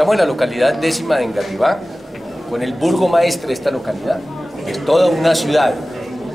Estamos en la localidad décima de Engativá, con el burgomaestre de esta localidad. Es toda una ciudad,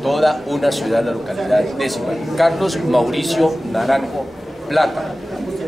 toda una ciudad la localidad décima. Carlos Mauricio Naranjo Plata.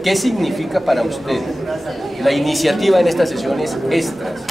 ¿Qué significa para usted la iniciativa en estas sesiones extras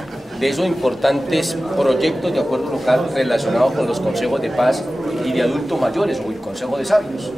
de esos importantes proyectos de acuerdo local relacionados con los consejos de paz y de adultos mayores o el consejo de sabios?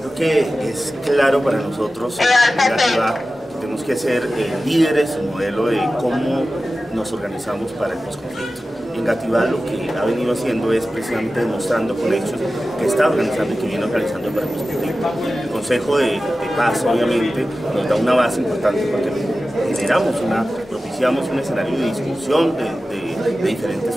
Creo que es claro para nosotros que tenemos que ser eh, líderes, modelo de cómo nos organizamos para el posconflicto. En Gativá lo que ha venido haciendo es precisamente demostrando con hechos que está organizando y que viene organizando para el posconflicto. El Consejo de, Paz obviamente nos da una base importante porque generamos una, propiciamos un escenario de discusión de, diferentes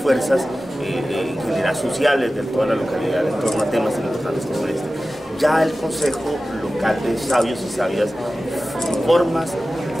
fuerzas eh, en general sociales de toda la localidad en torno a temas tan importantes como este. Ya el Consejo Local de Sabios y Sabias formas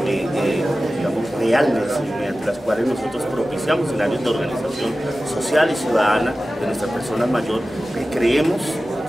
eh, digamos, reales mediante las cuales nosotros propiciamos escenarios de organización social y ciudadana de nuestra persona mayor, que creemos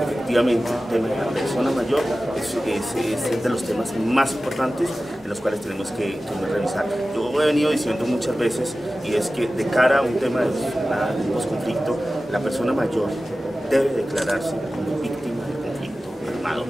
efectivamente el tema de la persona mayor es, es, de los temas más importantes en los cuales tenemos que, revisar. Yo he venido diciendo muchas veces y es que de cara a un tema de, un conflicto, la persona mayor debe declararse como víctima armado,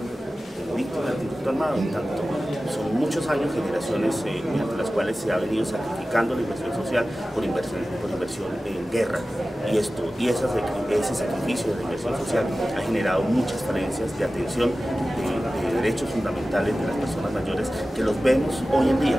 como víctima del conflicto armado, tanto son muchos años, generaciones eh, mediante las cuales se ha venido sacrificando la inversión social por inversión, por inversión en guerra. Y, esto, y ese sacrificio de la inversión social ha generado muchas falencias de atención derechos fundamentales de las personas mayores que los vemos hoy en día.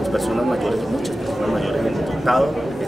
Las personas mayores, muchas personas mayores en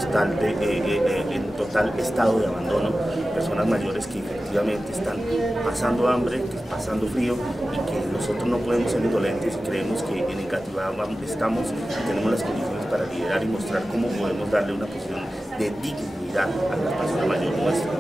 total, de, eh, eh, en total estado de abandono, personas mayores que efectivamente están pasando hambre, pasando frío y que nosotros no podemos ser indolentes y creemos que en Engativá estamos, tenemos las condiciones para liderar y mostrar cómo podemos darle una posición de dignidad a la persona mayor nuestra.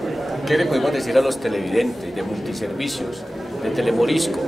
¿Qué le podemos decir a los televidentes de multiservicios, de Telemorisco,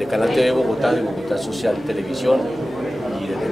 de Canal TV Bogotá, de Bogotá Social Televisión,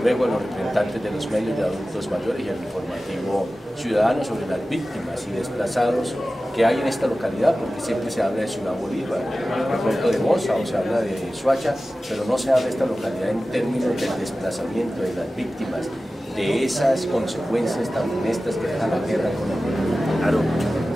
luego a los representantes de los medios de adultos mayores y al informativo ciudadano sobre las víctimas y desplazados que hay en esta localidad, porque siempre se habla de Ciudad Bolívar, de Puerto de Moza o se habla de Suacha, pero no se habla de esta localidad en términos del desplazamiento de las víctimas, de esas consecuencias tan honestas que deja la guerra con el Claro,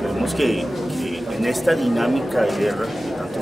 sabemos que, que en esta dinámica de guerra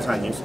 años,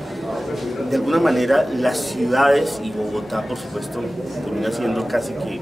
de alguna manera las ciudades y Bogotá por supuesto termina siendo casi que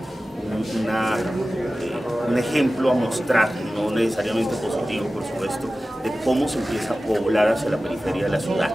una, eh, un ejemplo a mostrar, no necesariamente positivo por supuesto, de cómo se empieza a poblar hacia la periferia de la ciudad.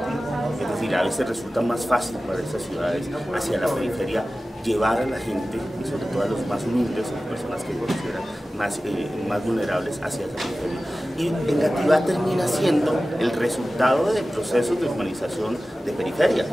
Es decir, a veces resulta más fácil para esas ciudades hacia la periferia llevar a la gente, y sobre todo a los más humildes, a las personas que consideran más, eh, más vulnerables hacia esa periferia. Y Engativá termina siendo el resultado de procesos de urbanización de periferia.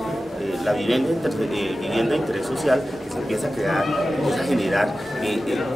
Eh, la vivienda, eh, vivienda de interés social que se empieza a crear, empieza a generar,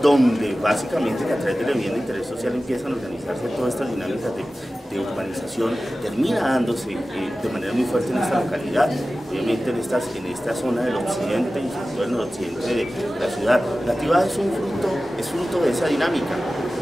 donde básicamente a través de la vivienda de interés social empiezan a organizarse todas estas dinámicas de, de urbanización, termina dándose de manera muy fuerte en esta localidad, obviamente en, estas, en esta zona del occidente y sobre todo en el occidente de la ciudad. La actividad es un fruto, es fruto de esa dinámica.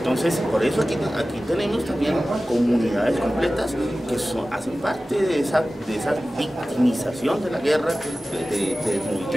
Entonces, por eso aquí, aquí tenemos también comunidades completas que hacen parte de esa, de esa victimización de la guerra, de,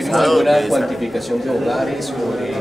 de, alguna cuantificación de hogares o de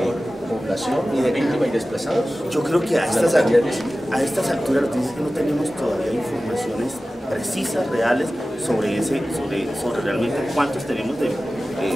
población y de víctimas y desplazados? Yo creo que a estas, a estas alturas lo que dice que no tenemos todavía informaciones precisas, reales, sobre, ese, sobre, sobre realmente cuántos tenemos de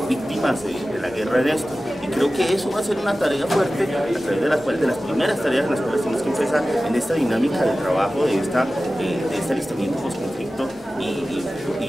víctimas de, la guerra en esto. Y creo que eso va a ser una tarea fuerte a través de las, cuales, de las primeras tareas en las cuales tenemos que empezar en esta dinámica de trabajo, de, esta, eh, de este alistamiento post-conflicto. Y,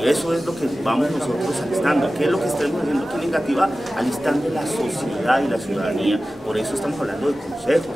eso es lo que vamos nosotros alistando. ¿Qué es lo que estamos haciendo aquí Negativa? Alistando la sociedad y la ciudadanía. Por eso estamos hablando de consejos,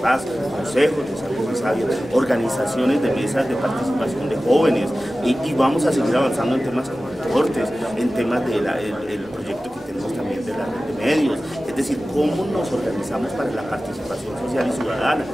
paz, consejos de salud sabios, organizaciones de mesas de participación de jóvenes y, vamos a seguir avanzando en temas como deportes, en temas del el proyecto que tenemos también de la red de medios, decir, cómo nos organizamos para la participación social y ciudadana.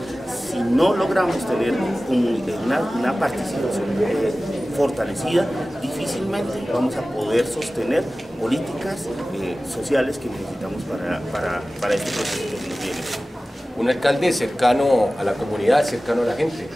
Si no logramos tener una, una participación eh, fortalecida, difícilmente vamos a poder sostener políticas eh, sociales que necesitamos para, para, para este proceso que nos un alcalde cercano a la comunidad, cercano a la gente.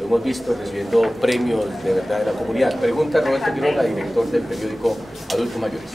Lo hemos visto recibiendo premios de verdad de la comunidad. Pregunta Roberto Quiroga, director del periódico Adultos Mayores.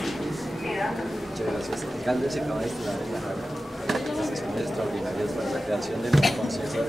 Muchas gracias. alcalde se acaba de instalar en la sesiones extraordinarias para la creación de los consejos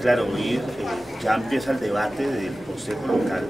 Claro, hoy eh, ya empieza el debate del Consejo Local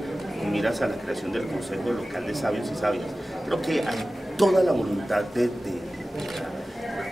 miras a la creación del Consejo Local de Sabios y Sabias. Creo que hay toda la voluntad de, la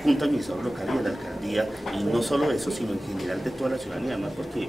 Junta Administradora Local y de la Alcaldía, y no solo eso, sino en general de toda la ciudadanía, además porque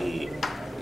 eh,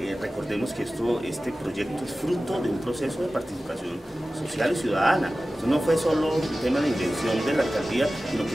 eh, recordemos que esto, este proyecto es fruto de un proceso de participación social y ciudadana. Eso no fue solo un tema de invención de la alcaldía, sino que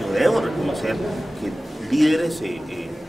yo debo reconocer que líderes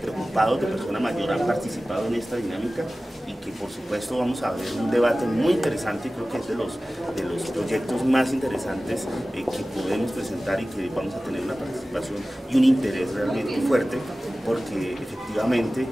preocupados de persona mayor han participado en esta dinámica y que por supuesto vamos a ver un debate muy interesante y creo que es de los, de los proyectos más interesantes eh, que podemos presentar y que vamos a tener una participación y un interés realmente fuerte porque efectivamente eh,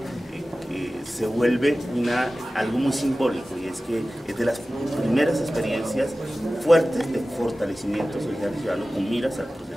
se vuelve una, algo muy simbólico y es que es de las primeras experiencias fuertes de fortalecimiento social ciudadano con miras al proceso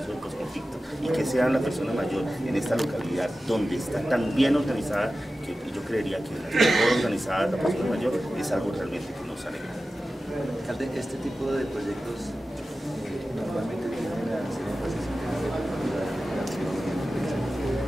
y que sea la persona mayor en esta localidad donde está tan bien organizada que yo creería que la mejor organizada la persona mayor es algo realmente que nos alegra. Este tipo de proyectos eh, normalmente tienen hacer énfasis en temas de cultura,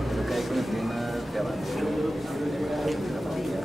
pero que hay con el tema de abandono, de la familia.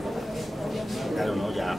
Claro, no, ya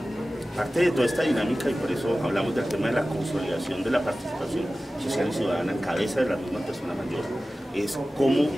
Parte de toda esta dinámica, y por eso hablamos del tema de la consolidación de la participación social y ciudadana en cabeza de la misma persona mayor, es cómo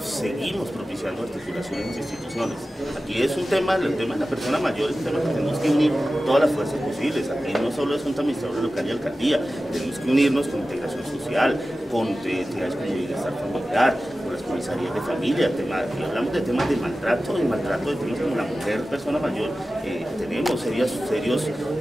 seguimos propiciando articulaciones instituciones. Aquí es un tema, el tema de la persona mayor es un tema que tenemos que unir todas las fuerzas posibles. Aquí no solo es Junta Administradora Local y Alcaldía, tenemos que unirnos con integración social, con entidades como bienestar familiar, las comisarías de familia, tema, y hablamos de temas de maltrato, de maltrato de temas como la mujer, persona mayor, eh, tenemos serios,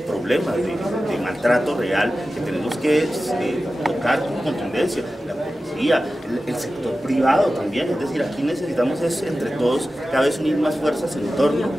problemas de, maltrato real que tenemos que eh, tocar con contundencia. La policía, el, sector privado también, es decir, aquí necesitamos es, entre todos cada vez unir más fuerzas en torno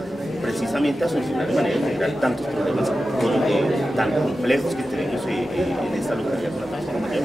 precisamente a solucionar de manera integral tantos problemas eh, tan complejos que tenemos en esta localidad con la persona mayor.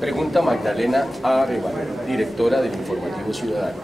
Pregunta Magdalena Areva, directora del Informativo Ciudadano.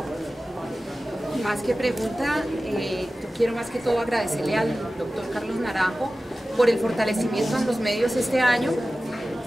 Más que pregunta, eh, quiero más que todo agradecerle al doctor Carlos Naranjo por el fortalecimiento en los medios este año.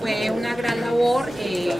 Fue una gran labor. Eh,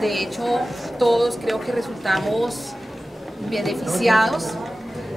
de hecho, todos creo que resultamos beneficiados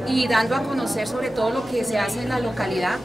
y dando a conocer sobre todo lo que se hace en la localidad,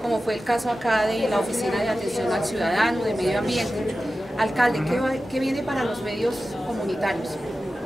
como fue el caso acá de la Oficina de Atención al Ciudadano, de Medio Ambiente, Alcalde, ¿qué, viene para los medios comunitarios?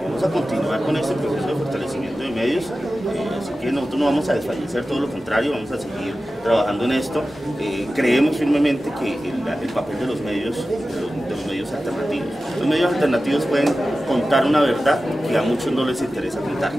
Vamos a continuar con este proceso de fortalecimiento de medios, eh, así que nosotros no vamos a desfallecer, todo lo contrario, vamos a seguir trabajando en esto. Eh, creemos firmemente que el, papel de los medios, de los, medios alternativos, los medios alternativos pueden contar una verdad que a muchos no les interesa contar.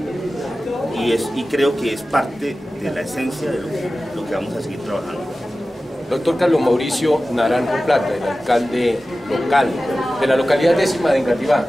Y, es, y creo que es parte de la esencia de lo que vamos a seguir trabajando. Doctor Carlos Mauricio Naranjo Plata, el alcalde local de la localidad décima de Engativá,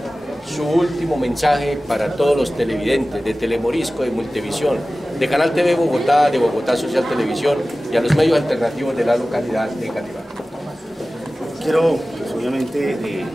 su último mensaje para todos los televidentes de Telemorisco, de Multivisión, de Canal TV Bogotá, de Bogotá Social Televisión y a los medios alternativos de la localidad de Engativá. Quiero, pues, obviamente, eh,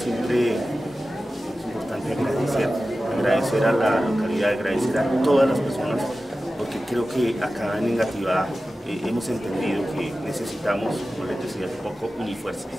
siempre es importante agradecer, agradecer a la localidad, agradecer a todas las personas, porque creo que acá en Engativá eh, hemos entendido que necesitamos, como les decía hace poco, unir fuerzas.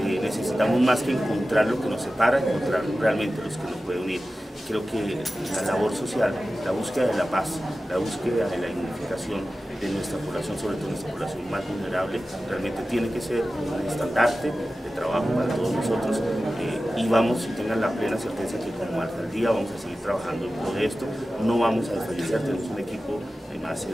Eh, necesitamos más que encontrar lo que nos separa, encontrar realmente los que nos pueden unir. Creo que la labor social, la búsqueda de la paz, la búsqueda de la unificación de nuestra población, sobre todo nuestra población más vulnerable, realmente tiene que ser un estandarte de trabajo para todos nosotros eh, y vamos, y tengan la plena certeza que como alcaldía vamos a seguir trabajando en de esto, no vamos a desfallecer, tenemos un equipo además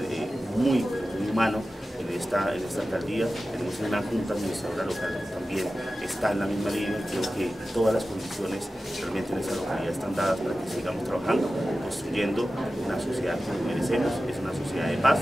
muy humano en esta, en esta alcaldía. Tenemos una junta administradora local que también está en la misma línea y creo que todas las condiciones realmente en esta localidad están dadas para que sigamos trabajando, construyendo una sociedad que nos merecemos, es una sociedad de paz,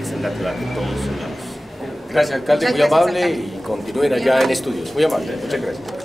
es en la que todos soñamos. Gracias, alcalde, muy amable y continúen allá en estudios. Muy amable, muchas gracias.